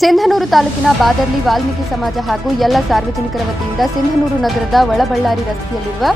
ಸಿಂಧನೂರು ತಾಲೂಕಿನ ಬಾದರ್ಲಿ ವಾಲ್ಮೀಕಿ ಸಮಾಜ ಹಾಗೂ ಎಲ್ಲ ಸಾರ್ವಜನಿಕರ ವತಿಯಿಂದ ಸಿಂಧನೂರು ನಗರದ ಒಳಬಳ್ಳಾರಿ ರಸ್ತೆಯಲ್ಲಿರುವ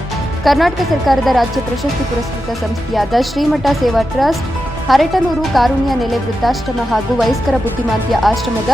ಕರ್ನಾಟಕ ಸರ್ಕಾರದ ರಾಜ್ಯ ಪ್ರಶಸ್ತಿ ಪುರಸ್ಕೃತ ಸಂಸ್ಥೆಯಾದ ಶ್ರೀಮಠ ಸೇವಾ ಟ್ರಸ್ಟ್, ಹರಟನೂರು ಕಾರುಣ್ಯ ನೆಲೆ ವೃದ್ಧಾಶ್ರಮ ಹಾಗೂ ವಯಸ್ಕರ ಬುದ್ಧಿಮಾಂತ್ಯ ಆಶ್ರಮದ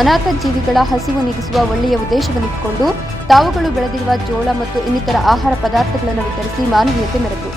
ಅನಾಥ ಜೀವಿಗಳ ಹಸಿವು ನೀಗಿಸುವ ಒಳ್ಳೆಯ ಉದ್ದೇಶವನ್ನಿಟ್ಟುಕೊಂಡು ತಾವುಗಳು ಬೆಳೆದಿರುವ ಜೋಳ ಮತ್ತು ಇನ್ನಿತರ ಆಹಾರ ಪದಾರ್ಥಗಳನ್ನು ವಿತರಿಸಿ ಮಾನವೀಯತೆ ಮೆರೆದರು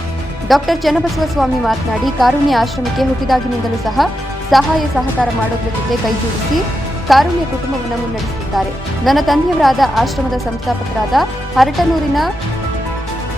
ಡಾಕ್ಟರ್ ಚನ್ನಬಸವ ಸ್ವಾಮಿ ಮಾತನಾಡಿ, ಕಾರುಣ್ಯ ಆಶ್ರಮಕ್ಕೆ ಹುಟ್ಟಿದಾಗಿನಿಂದಲೂ ಸಹ ಸಹಾಯ ಸಹಕಾರ ಮಾಡೋದ್ರ ಜೊತೆ ಕೈಜೋಡಿಸಿ ಕಾರುಣ್ಯ ಕುಟುಂಬವನ್ನು ಮುನ್ನಡೆಸಿದ್ದಾರೆ ನನ್ನ ತಂದೆಯವರಾದ ಆಶ್ರಮದ ಸಂಸ್ಥಾಪಕರಾದ ಹರಟನೂರಿನ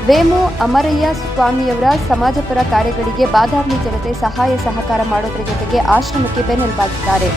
ವೇಮು ಅಮರಯ್ಯ ಸ್ವಾಮಿಯವರ ಸಮಾಜಪರ ಕಾರ್ಯಗಳಿಗೆ ಬಾದಾಮಿ ಜನತೆ ಸಹಾಯ ಸಹಕಾರ ಮಾಡೋದ್ರ ಜೊತೆಗೆ ಆಶ್ರಮಕ್ಕೆ ಬೆನ್ನೆಲುಬಾಗಿದ್ದಾರೆ.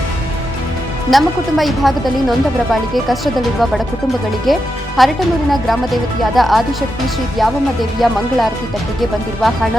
ನಮ್ಮ ಕುಟುಂಬ ಈ ಭಾಗದಲ್ಲಿ ನೊಂದವರ ಬಾಳಿಗೆ ಕಷ್ಟದಲ್ಲಿರುವ ಬಡ ಕುಟುಂಬಗಳಿಗೆ ಹರಟನೂರಿನ ಗ್ರಾಮ ದೇವತೆಯಾದ ಆದಿಶಕ್ತಿ ಶ್ರೀ ದ್ಯಾವಮ್ಮ ದೇವಿಯ ಮಂಗಳಾರತಿ ತಟ್ಟಿಗೆ ಬಂದಿರುವ ಹಣ,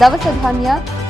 ದವಸ ಧಾನ್ಯ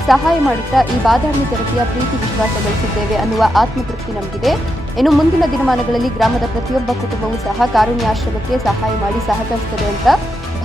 ಸಹಾಯ ಮಾಡುತ್ತಾ ಈ ಬಾದಾಮಿ ಜನತೆಯ ಪ್ರೀತಿ ವಿಶ್ವಾಸ ಗಳಿಸಿದ್ದೇವೆ ಅನ್ನುವ ಆತ್ಮತೃಪ್ತಿ ನಮಗಿದೆ. ಇನ್ನು ಮುಂದಿನ ದಿನಮಾನಗಳಲ್ಲಿ ಗ್ರಾಮದ ಪ್ರತಿಯೊಬ್ಬ ಕುಟುಂಬವೂ ಸಹ ಕಾರುಣ್ಯ ಆಶ್ರಮಕ್ಕೆ ಸಹಾಯ ಮಾಡಿ ಸಹಕರಿಸುತ್ತದೆ ಅಂತ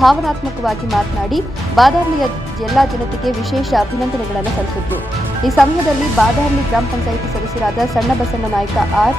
ಭಾವನಾತ್ಮಕವಾಗಿ ಮಾತನಾಡಿ ಬಾದಾಮಿಯ ಎಲ್ಲಾ ಜನತೆಗೆ ವಿಶೇಷ ಅಭಿನಂದನೆಗಳನ್ನು ಸಲ್ಲಿಸಿದ್ರು. ಈ ಸಮಯದಲ್ಲಿ ಬಾದಾಮಿ ಗ್ರಾಮ ಪಂಚಾಯಿತಿ ಸದಸ್ಯರಾದ ಸಣ್ಣ ಬಸಣ್ಣ ನಾಯಕ ಆರ್,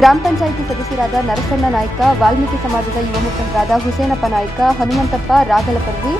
ಗ್ರಾಮ ಪಂಚಾಯಿತಿ ಸದಸ್ಯರಾದ ನರಸಣ್ಣ ನಾಯ್ಕ, ವಾಲ್ಮೀಕಿ ಸಮಾಜದ ಯುವ ಮುಖಂಡರಾದ ಹುಸೇನಪ್ಪ ನಾಯ್ಕ, ಹನುಮಂತಪ್ಪ, ರಾಗಲಪರ್ವಿ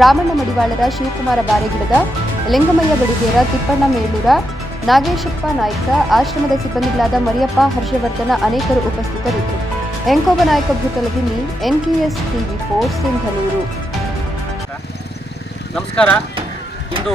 ರಾಮಣ್ಣ ಮಡಿವಾಳರ ಶಿವಕುಮಾರ ಬಾರೆಗಿಡದ ಲಿಂಗಮಯ್ಯ ಬಡಿಗೇರ ತಿಪ್ಪಣ್ಣ ಮೇಳೂರ ನಾಗೇಶಪ್ಪ ನಾಯ್ಕ ಆಶ್ರಮದ ಸಿಬ್ಬಂದಿಗಳಾದ ಮರಿಯಪ್ಪ, ಹರ್ಷವರ್ಧನ ಅನೇಕರು ಉಪಸ್ಥಿತರಿದ್ದರು. ಎಂಕೋಬ ನಾಯಕ ಭೂತಲಗಿನಿ ಎನ್ಕೆಎಸ್ ಟಿವಿ ಫೋರ್ ಸಿಂಧನೂರು. ನಮಸ್ಕಾರ. ಇಂದು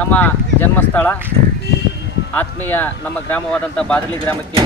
ನಮ್ಮ ಜನ್ಮಸ್ಥಳ, ಆತ್ಮೀಯ ನಮ್ಮ ಗ್ರಾಮವಾದಂಥ ಬಾದಲಿ ಗ್ರಾಮಕ್ಕೆ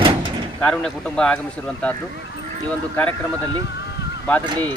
ಕಾರುಣ್ಯ ಕುಟುಂಬ ಆಗಮಿಸಿರುವಂತಹದ್ದು ಈ ಒಂದು ಕಾರ್ಯಕ್ರಮದಲ್ಲಿ ಬಾದಲಿ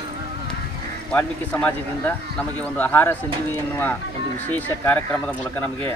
ವಾಲ್ಮೀಕಿ ಸಮಾಜದಿಂದ ನಮಗೆ ಒಂದು ಆಹಾರ ಸಂಜೀವಿ ಎನ್ನುವ ಒಂದು ವಿಶೇಷ ಕಾರ್ಯಕ್ರಮದ ಮೂಲಕ ನಮಗೆ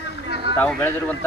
ತಾವು ಬೆಳೆದಿರುವಂಥ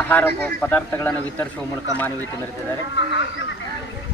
ಆಹಾರ ಪದಾರ್ಥಗಳನ್ನು ವಿತರಿಸುವ ಮೂಲಕ ಮಾನವೀಯತೆ ಮೆರೆತಿದ್ದಾರೆ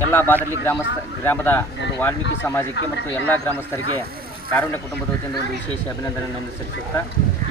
ಎಲ್ಲ ಬಾದರ್ಲಿ ಗ್ರಾಮಸ್ಥ, ಗ್ರಾಮದ ಒಂದು ವಾಲ್ಮೀಕಿ ಸಮಾಜಕ್ಕೆ ಮತ್ತು ಎಲ್ಲ ಗ್ರಾಮಸ್ಥರಿಗೆ ಕಾರುಣ್ಯ ಕುಟುಂಬದ ವತಿಯಿಂದ ಒಂದು ವಿಶೇಷ ಅಭಿನಂದನೆಯನ್ನು ಸಲ್ಲಿಸುತ್ತಾ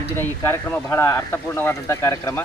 ಇಂದಿನ ಈ ಕಾರ್ಯಕ್ರಮ ಬಹಳ ಅರ್ಥಪೂರ್ಣವಾದಂಥ ಕಾರ್ಯಕ್ರಮ.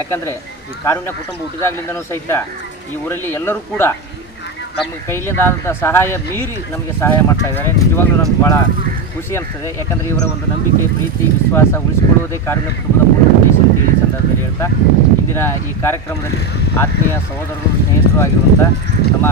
ಯಾಕಂದರೆ ಈ ಕಾರುಣ್ಯ ಕುಟುಂಬ ಹುಟ್ಟಿದಾಗಲಿಂದನೂ ಸಹಿತ ಈ ಊರಲ್ಲಿ ಎಲ್ಲರೂ ಕೂಡ ತಮ್ಮ ಕೈಲಿಂದಾದಂಥ ಸಹಾಯ ಮೀರಿ ನಮಗೆ ಸಹಾಯ ಮಾಡ್ತಾ ಇದ್ದಾರೆ. ನಿಜವಾಗ್ಲೂ ನಮ್ಗೆ ಭಾಳ ಖುಷಿ ಅನಿಸ್ತದೆ. ಯಾಕಂದರೆ ಇವರ ಒಂದು ನಂಬಿಕೆ, ಪ್ರೀತಿ, ವಿಶ್ವಾಸ ಉಳಿಸಿಕೊಳ್ಳುವುದೇ ಕಾರ್ಮಿಕ ಕುಟುಂಬದ ಮೂಲ ಉದ್ದೇಶ ಅಂತ ಹೇಳಿ ಸಂದರ್ಭದಲ್ಲಿ ಹೇಳ್ತಾ, ಇಂದಿನ ಈ ಕಾರ್ಯಕ್ರಮದಲ್ಲಿ ಆತ್ಮೀಯ ಸಹೋದರರು, ಸ್ನೇಹಿತರು ಆಗಿರುವಂಥ ನಮ್ಮ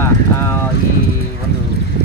ಈ ಒಂದು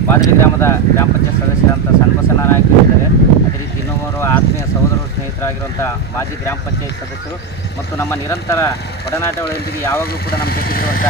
ಬಾದಲಿ ಗ್ರಾಮದ ಗ್ರಾಮ ಪಂಚಾಯತ್ ಸದಸ್ಯರಂಥ ಸಣ್ಣ ನಾಯಕರು ಇದ್ದಾರೆ. ಅದೇ ರೀತಿ ಇನ್ನೊಬ್ಬರು ಆತ್ಮೀಯ ಸಹೋದರರು, ಸ್ನೇಹಿತರಾಗಿರುವಂಥ ಮಾಜಿ ಗ್ರಾಮ ಪಂಚಾಯತ್ ಸದಸ್ಯರು ಮತ್ತು ನಮ್ಮ ನಿರಂತರ ಒಡನಾಟಗಳೊಂದಿಗೆ ಯಾವಾಗಲೂ ಕೂಡ ನಮ್ಮ ಜೊತೆಗಿರುವಂಥ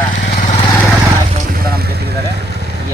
ನಾಯಕ ಅವರು ಕೂಡ ನಮ್ಮ ಜೊತೆಗಿದ್ದಾರೆ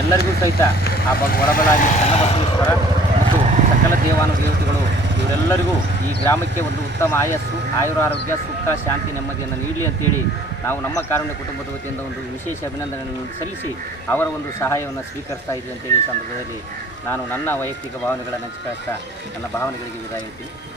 ಎಲ್ಲರಿಗೂ ಸಹಿತ ಆ ಬ ಸಣ್ಣ ಚನ್ನಬಸವೇಶ್ವರ ಮತ್ತು ಸಕಲ ದೇವಾನು ದೇವತೆಗಳು ಇವರೆಲ್ಲರಿಗೂ ಈ ಗ್ರಾಮಕ್ಕೆ ಒಂದು ಉತ್ತಮ ಆಯಸ್ಸು ಆಯುರಾರೋಗ್ಯ ಸುಖ ಶಾಂತಿ ನೆಮ್ಮದಿಯನ್ನು ನೀಡಲಿ ಅಂತೇಳಿ ನಾವು ನಮ್ಮ ಕಾರುಣ್ಯ ಕುಟುಂಬದ ವತಿಯಿಂದ ಒಂದು ವಿಶೇಷ ಅಭಿನಂದನೆಯನ್ನು ಸಲ್ಲಿಸಿ ಅವರ ಒಂದು ಸಹಾಯವನ್ನು ಸ್ವೀಕರಿಸ್ತಾ ಇದ್ದೀವಿ ಅಂತೇಳಿ ಸಂದರ್ಭದಲ್ಲಿ ನಾನು ನನ್ನ ವೈಯಕ್ತಿಕ ಭಾವನೆಗಳನ್ನು ಹಂಚಿಕೊಳ್ತಾ ನನ್ನ ಭಾವನೆಗಳಿಗೆ ವಿದಾಯ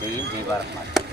ಜೈ ಹಿಂದ್, ಜೈ ಭಾರತ್ ಮಾತೆ.